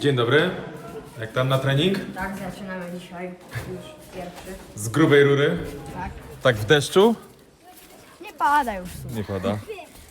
Dzień dobry. Jak tam na trening? Tak, zaczynamy dzisiaj już pierwszy. Z grubej rury? Tak. Tak w deszczu? Nie pada już. Nie pada.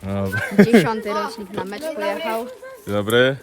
Dobra. Dziesiąty rocznik na mecz pojechał. Dzień dobry.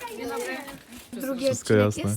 Drugi Wszystko jasne.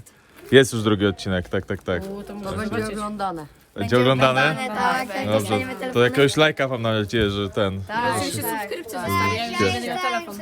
Jest już drugi odcinek, tak, tak, tak. To będzie oglądane. Będzie oglądane? Tak, tak. Dobrze. To jakiegoś lajka mam nadzieję, że ten. Tak, subskrypcję zostawię. telefon.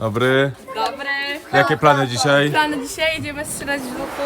Dobry. Dobry. Jakie plany dzisiaj? Plany dzisiaj idziemy strzelać z łuku.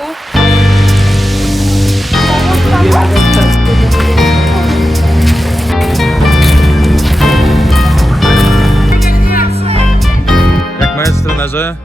Jak mając trenerze?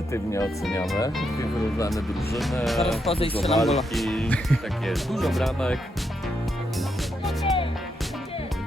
Pozytywnie oceniamy. Dwie wyrównane drużyny. Zaraz wchodzę i dużo strzelam gola. walki, Takie dużo bramek.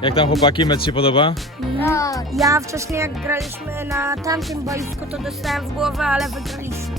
Jak tam chłopaki, mecz się podoba? Ja wcześniej jak graliśmy na tamtym boisku, to dostałem w głowę, ale wygraliśmy.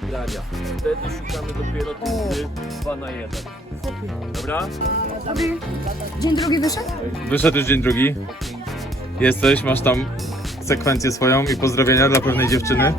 Rozegrania. Wtedy szukamy dopiero tych gry 2 na 1. Dobra? Dzień drugi wyszedł? Wyszedł już dzień drugi. Jesteś, masz tam sekwencję swoją i pozdrowienia dla pewnej dziewczyny.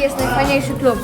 Jaki jest najfajniejszy klub?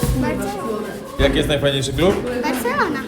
Jaki jest najfajniejszy klub? Barcelona.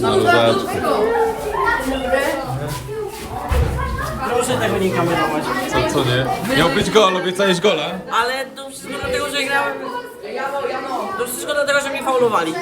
No, zobacz. Proszę tego nie kamerować. Co, co nie? Miał być gol, obiecałeś gola. Ale to wszystko dlatego, że grałem... To wszystko dlatego, że mnie faulowali.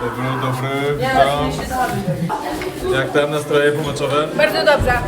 Dobry, dobry, witam. Jak tam nastroje pomoczowe? Bardzo dobrze.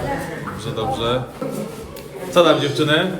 Dobrze, dobrze. Co tam dziewczyny?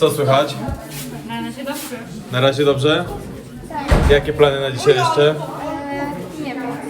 Co słychać? Na razie dobrze. Na razie dobrze? Jakie plany na dzisiaj jeszcze?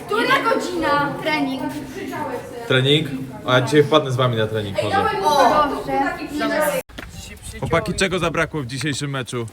Która godzina? Trening. Trening? A dzisiaj wpadnę z wami na trening może. Chłopaki, czego zabrakło w dzisiejszym meczu?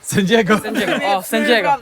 Sędziego. Sędziego? O, sędziego.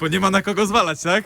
Bo nie ma na kogo zwalać, tak?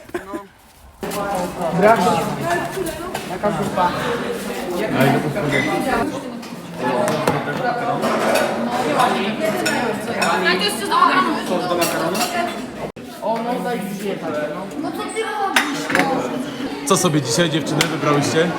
Co sobie dzisiaj dziewczyny wybrałyście?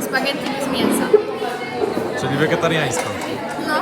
Spaghetti bez mięsa. Czyli wegetariańsko. No.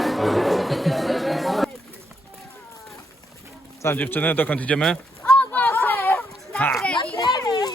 Co tam dziewczyny, dokąd idziemy?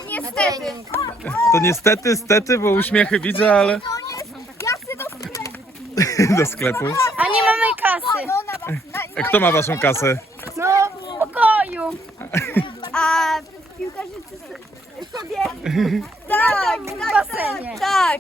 Niestety. To niestety, stety, bo uśmiechy widzę, ale... Ja chcę do sklepu. Do sklepu. A nie kasy. A kto ma waszą kasę? No, w pokoju. A piłkarzycy sobie... Tak, w basenie. Tak,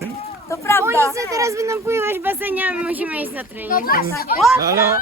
to prawda. Oni sobie teraz będą pływać w basenie, a my musimy iść na trening. No ale...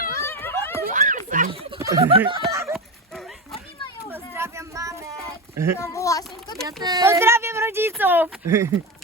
Pozdrawiam mamę. No właśnie, ja też. Pozdrawiam rodziców.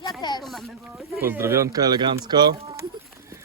Ja też. Pozdrowionka elegancko.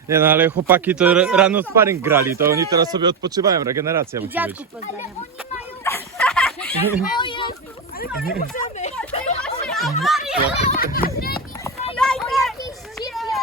Nie no, ale chłopaki to r- rano sparring grali, to oni teraz sobie odpoczywają, regeneracja musi być. Dziadku pozdrawiam. O Jezu, ale my nie możemy. Daj jakieś ciebie.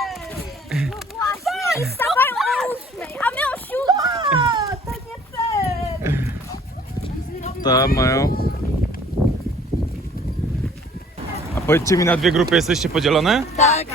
No właśnie. Wstawaj o ósmej, a my o siódmej. To nie fair. Tam mają. A powiedzcie mi, na dwie grupy jesteście podzielone? Tak.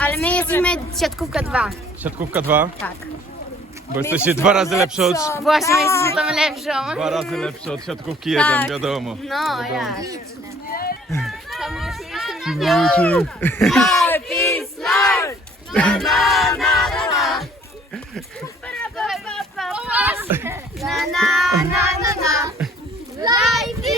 Ale my jesteśmy siatkówka 2. Siatkówka 2? Tak. Bo jesteście dwa razy lepsze od... Właśnie my jesteśmy tam lepszą. Dwa razy lepsze od siatkówki 1, wiadomo. No, jak. Na na na na na.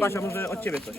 Basia, może od ciebie coś.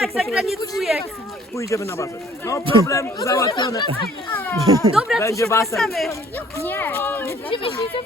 Tak, zagranie dwójek. Pójdziemy na basen. No problem załatwiony. Dobra, Będzie basen.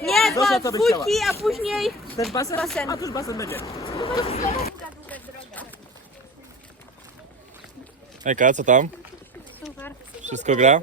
Nie, Zosia, co byś chciała? dwójki, a później Też basen? basen? A tuż basen będzie. Ejka, co tam? Wszystko gra?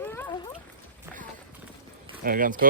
Elegancko.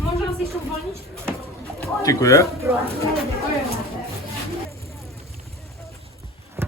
Można nas jeszcze uwolnić? Dziękuję.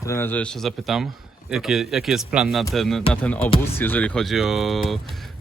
Trenerze, jeszcze zapytam, jaki, jaki jest plan na ten, na ten obóz, jeżeli chodzi o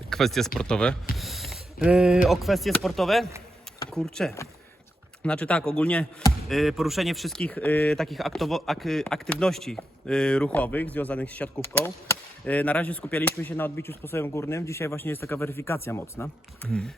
kwestie sportowe? Yy, o kwestie sportowe? Kurczę. Znaczy tak, ogólnie yy, poruszenie wszystkich yy, takich aktowo, ak, aktywności yy, ruchowych związanych z siatkówką. Yy, na razie skupialiśmy się na odbiciu sposobem górnym. Dzisiaj właśnie jest taka weryfikacja mocna.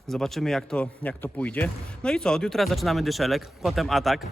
Zobaczymy jak to, jak to pójdzie. No i co, od jutra zaczynamy dyszelek, potem atak.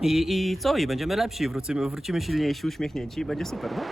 I, I co? I będziemy lepsi, wrócimy, wrócimy silniejsi, uśmiechnięci i będzie super, no?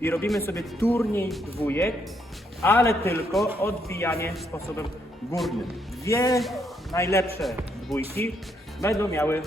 i robimy sobie turniej dwójek, ale tylko odbijanie sposobem górnym. Dwie najlepsze dwójki będą miały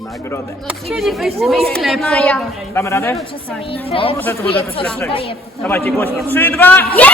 nagrodę. Czyli wyjście Maja. Damy radę? No, może to może coś lepszego. Dawajcie głośno. Trzy, dwa! Odbijacie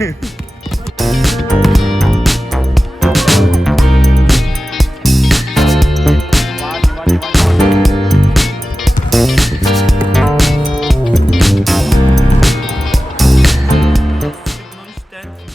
ten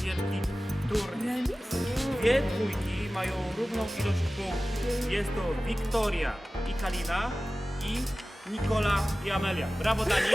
wielki turniej. Dwie mają równą ilość punktów. Jest to i Kalina i Nikola i Amelia. Brawo dla nich.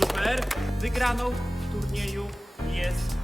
Super. Wygraną turnieju jest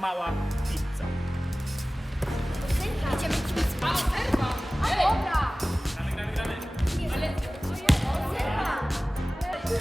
mała pizza.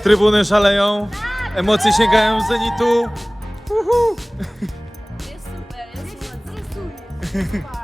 Trybuny szaleją, emocje sięgają zenitu. Uhu. Dzień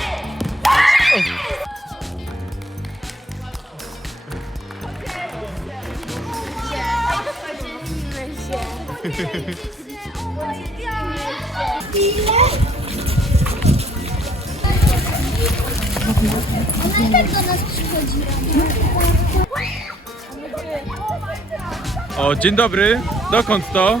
O, dzień dobry. Dokąd to?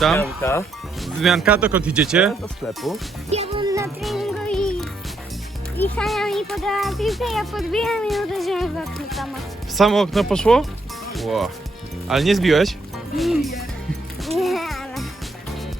Tam. Zmianka, dokąd idziecie? Do sklepu. Ja byłem na treningu i, i Hania mi podała piłkę, ja podbiłem i uderzyłem w okno sama. W samo okno poszło? Ło. Ale nie zbiłeś?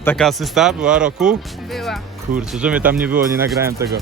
Taka asysta była roku? Była. Kurczę, że mnie tam nie było, nie nagrałem tego.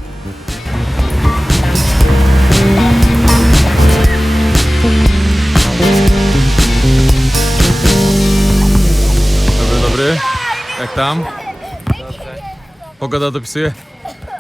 Dobry, dobry. Jak tam? Pogoda dopisuje?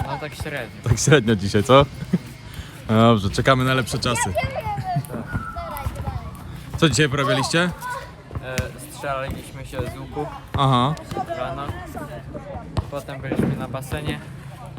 No tak średnio. Tak średnio dzisiaj, co? Dobrze, czekamy na lepsze czasy. Co dzisiaj porabialiście? Strzelaliśmy się z łuku Aha. rano. Potem byliśmy na basenie.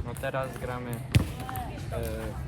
No teraz gramy e,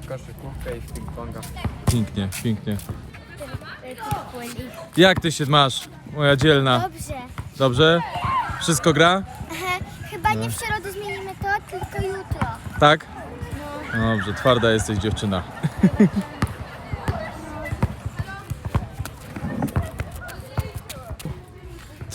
w koszykówkę i w ping-ponga. Pięknie, pięknie. Jak ty się masz, moja dzielna? Dobrze. Dobrze? Wszystko gra? Chyba nie w środę zmienimy to, tylko jutro. Tak? No Dobrze, twarda jesteś dziewczyna.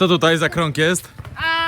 Co tutaj za krąg jest?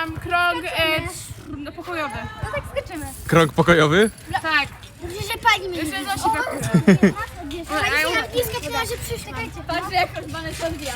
Um, krąg e, no, pokojowy. No tak skoczymy. Krąg pokojowy? Tak. Dobrze, że pani mnie Jeszcze nie Zosi brakuje. Pani się napiska, która się przyszła. Patrz jak rozbane odbija.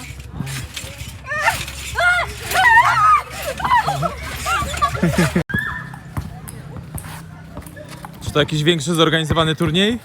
Czy to jakiś większy zorganizowany turniej?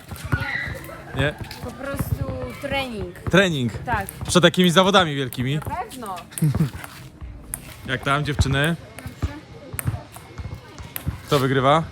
Nie. Po prostu trening. Trening. Tak. Przed takimi zawodami wielkimi. Pewno. Jak tam dziewczyny? Kto wygrywa?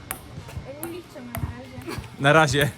Na razie.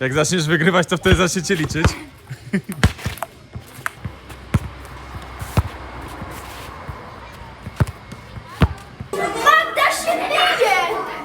Jak zaczniesz wygrywać, to wtedy zaczniecie liczyć.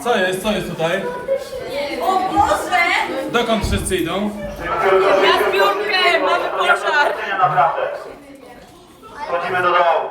Co jest? Co jest tutaj? O Boże! Dokąd wszyscy idą? Na piórkę, mamy pożar. Naprawdę. Wchodzimy do dołu.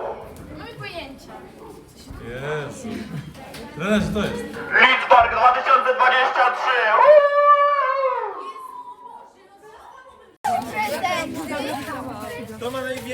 Jezu. Trenerze, co to jest? Lidzbark 2023.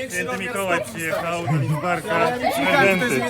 Święty Mikołaj przyjechał do Lidzbarka. Prezenty.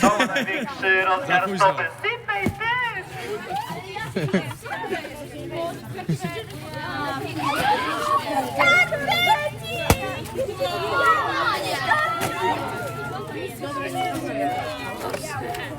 To największy rozmiar późno. stopy. Sydney też.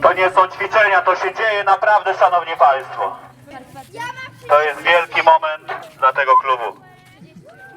To nie są ćwiczenia, to się dzieje naprawdę, szanowni państwo. To jest wielki moment dla tego klubu.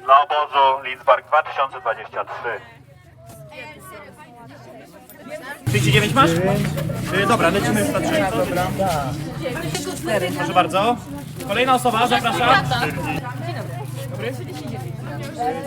Dla obozu Lidzbark 2023. 39 masz? Y, dobra, lecimy już na trzy. Dobra. Proszę bardzo. Kolejna osoba, zapraszam. Dobry.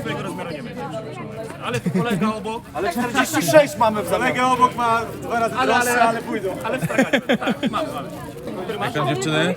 Twojego rozmiaru nie będzie. Ale tu kolega obok. Ale 46 mamy w Kolega obok ma dwa razy ale, ale, ale pójdą. Ale w strakanie. Tak, mamy, mamy. Jak tam dziewczyny?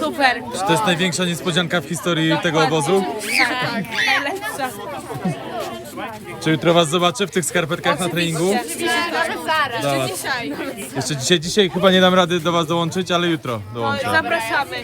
Super. Czy to jest największa niespodzianka w historii tego obozu? Tak, najlepsza. Czy jutro was zobaczę w tych skarpetkach na treningu? Nawet zaraz. Dobra. Dzisiaj. Jeszcze dzisiaj, dzisiaj chyba nie dam rady do was dołączyć, ale jutro dołączę. Zapraszamy.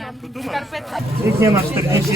Nikt nie ma 40.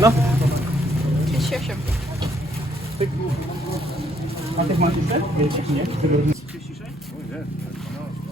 No. 38. A tych masz jeszcze? Nie? 36?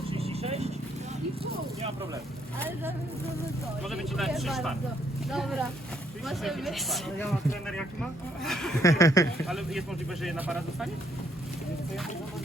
36? Nie ma problemu. Może być na 3 czwarte. Dobra. Ja mam trener jaki ma? Ale jest możliwe, że jedna para zostanie?